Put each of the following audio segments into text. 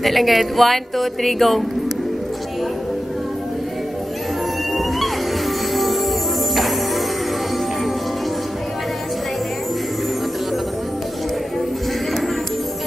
Talaga. One, two, three, go.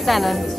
Tanan.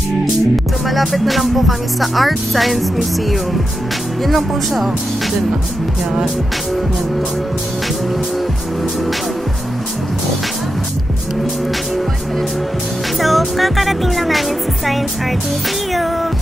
So, malapit na lang po kami sa Art Science Museum. Yan lang po siya, oh. Diyan na. Yan. Yan po. So, kakarating lang namin sa Science Art Museum.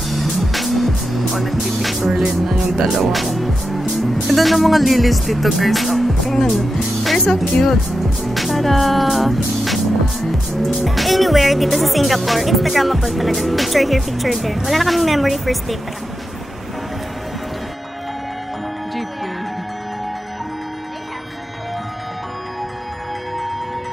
O, nagpipicture na yung dalawa. Ganda ng mga lilies dito, guys. Oh, tingnan nyo. They're so cute. Tada! Anywhere dito sa Singapore, Instagrammable talaga. Picture here, picture there. Wala na kaming memory first day pa lang.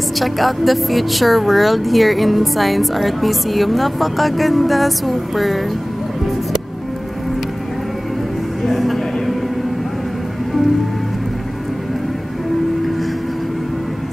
Guys, check out the future world here in Science Art Museum. Napakaganda, super.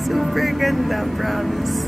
Super ganda, promise.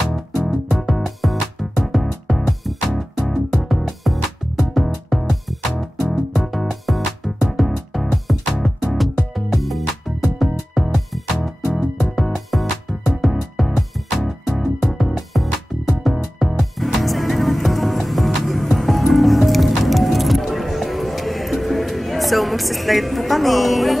So, magsislide po kami.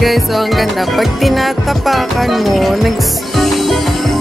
Guys, so ang ganda. Pag tinatapakan mo, nags,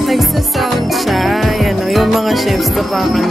nagsasound siya. Yan o, yung mga shapes tapakan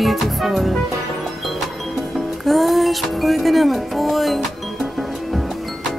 beautiful. Gosh, boy ka naman, boy.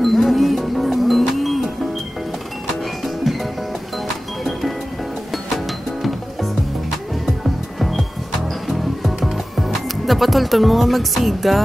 Nami, nami. Dapat hulton mo nga magsiga.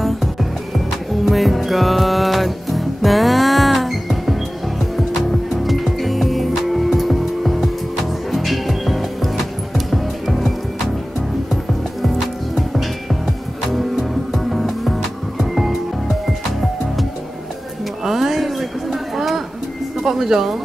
Oh my God. Na. 가보자.